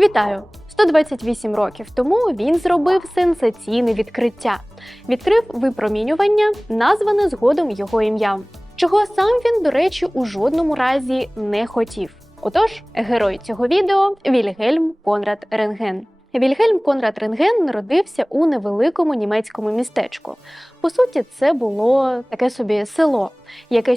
Вітаю! 128 років тому він зробив сенсаційне відкриття. Відкрив випромінювання, назване згодом його ім'ям, чого сам він, до речі, у жодному разі не хотів. Отож, герой цього відео Вільгельм Конрад Рентген. Вільгельм Конрад Рентген народився у невеликому німецькому містечку. По суті, це було таке собі село, яке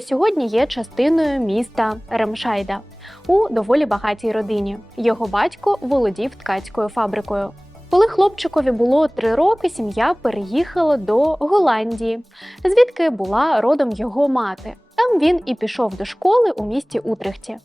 сьогодні є частиною міста Ремшайда у доволі багатій родині. Його батько володів ткацькою фабрикою. Коли хлопчикові було три роки, сім'я переїхала до Голландії, звідки була родом його мати. Там він і пішов до школи у місті Утрехті.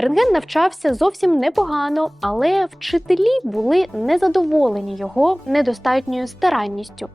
Рентген навчався зовсім непогано, але вчителі були незадоволені його недостатньою старанністю,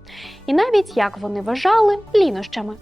і навіть, як вони вважали, лінощами.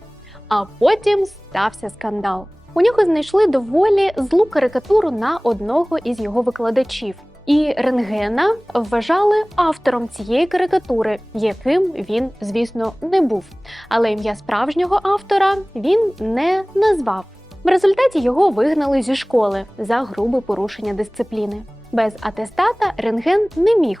А потім стався скандал. У нього знайшли доволі злу карикатуру на одного із його викладачів. І рентгена вважали автором цієї карикатури, яким він, звісно, не був. Але ім'я справжнього автора він не назвав. В результаті його вигнали зі школи за грубе порушення дисципліни. Без атестата рентген не міг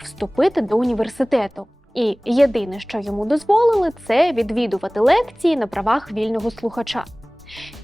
вступити до університету. І єдине, що йому дозволили, це відвідувати лекції на правах вільного слухача.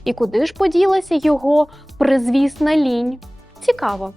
І куди ж поділася його призвісна лінь? Цікаво.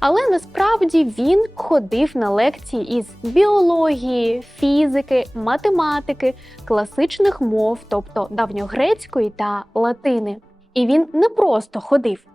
Але насправді він ходив на лекції із біології, фізики, математики, класичних мов, тобто давньогрецької та латини. І він не просто ходив.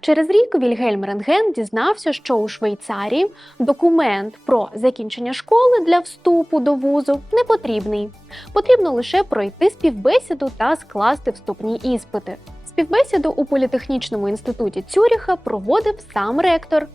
Через рік Вільгельм Рентген дізнався, що у Швейцарії документ про закінчення школи для вступу до вузу не потрібний. Потрібно лише пройти співбесіду та скласти вступні іспити. Співбесіду у політехнічному інституті Цюріха проводив сам ректор,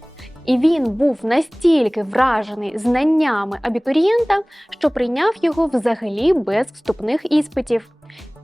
і він був настільки вражений знаннями абітурієнта, що прийняв його взагалі без вступних іспитів.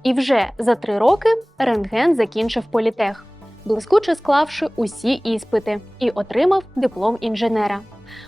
І вже за три роки рентген закінчив політех, блискуче склавши усі іспити, і отримав диплом інженера.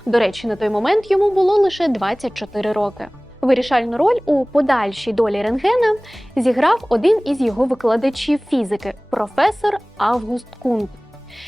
До речі, на той момент йому було лише 24 роки. Вирішальну роль у подальшій долі рентгена зіграв один із його викладачів фізики, професор Август Кунт.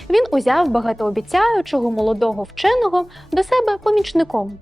Він узяв багатообіцяючого молодого вченого до себе помічником.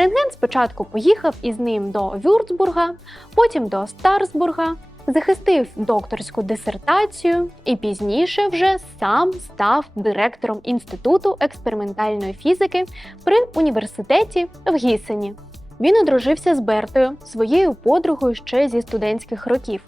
Рентген спочатку поїхав із ним до Вюрцбурга, потім до Старсбурга, захистив докторську дисертацію і пізніше вже сам став директором Інституту експериментальної фізики при університеті в Гісені. Він одружився з Бертою, своєю подругою ще зі студентських років.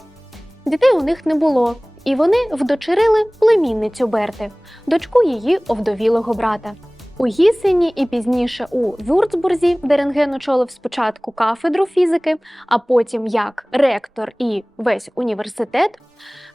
Дітей у них не було, і вони вдочерили племінницю Берти, дочку її овдовілого брата. У Гісені і пізніше у Вюрцбурзі, де Рентген очолив спочатку кафедру фізики, а потім як ректор і весь університет,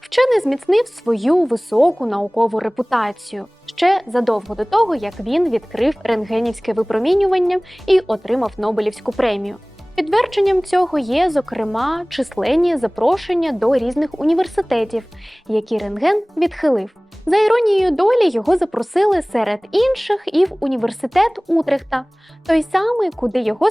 вчений зміцнив свою високу наукову репутацію ще задовго до того, як він відкрив рентгенівське випромінювання і отримав Нобелівську премію. Підтвердженням цього є, зокрема, численні запрошення до різних університетів, які рентген відхилив. За іронією долі його запросили серед інших і в університет Утрехта, той самий, куди його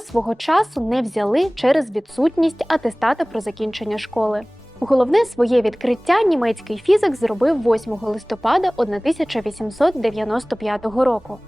свого часу не взяли через відсутність атестата про закінчення школи. Головне своє відкриття німецький фізик зробив 8 листопада 1895 року.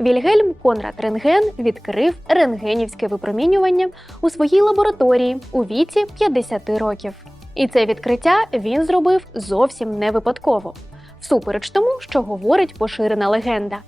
Вільгельм Конрад Рентген відкрив рентгенівське випромінювання у своїй лабораторії у віці 50 років. І це відкриття він зробив зовсім не випадково, всупереч тому, що говорить поширена легенда.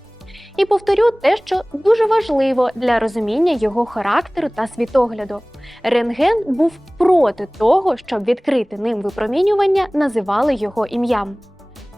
І повторю те, що дуже важливо для розуміння його характеру та світогляду. Рентген був проти того, щоб відкрити ним випромінювання, називали його ім'ям.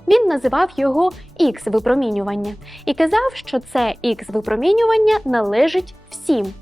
Він називав його ікс випромінювання і казав, що це ікс випромінювання належить всім.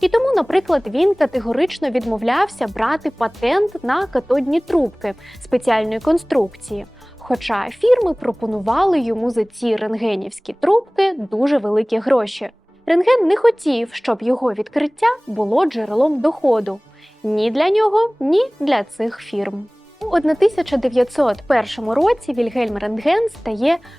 І тому, наприклад, він категорично відмовлявся брати патент на катодні трубки спеціальної конструкції. Хоча фірми пропонували йому за ці рентгенівські трубки дуже великі гроші. Рентген не хотів, щоб його відкриття було джерелом доходу ні для нього, ні для цих фірм. У 1901 році Вільгельм Рентген стає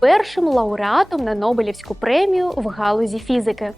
першим лауреатом на Нобелівську премію в галузі фізики.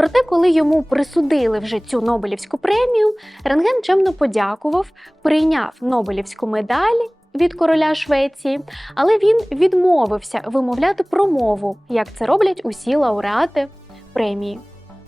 Проте, коли йому присудили вже цю Нобелівську премію, Рентген чемно подякував, прийняв Нобелівську медаль від короля Швеції, але він відмовився вимовляти промову, як це роблять усі лауреати премії.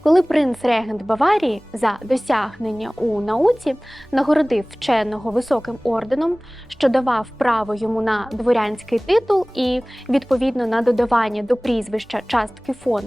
Коли принц регент Баварії за досягнення у науці нагородив вченого високим орденом, що давав право йому на дворянський титул і відповідно на додавання до прізвища частки фон,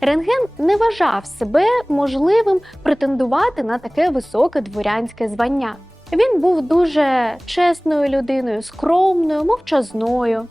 Рентген не вважав себе можливим претендувати на таке високе дворянське звання. Він був дуже чесною людиною, скромною, мовчазною.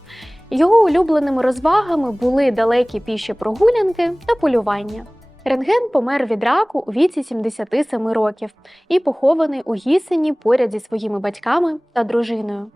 Його улюбленими розвагами були далекі піші прогулянки та полювання. Рентген помер від раку у віці 77 років і похований у Гісені поряд зі своїми батьками та дружиною.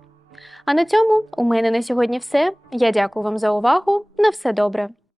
А на цьому у мене на сьогодні все. Я дякую вам за увагу. На все добре.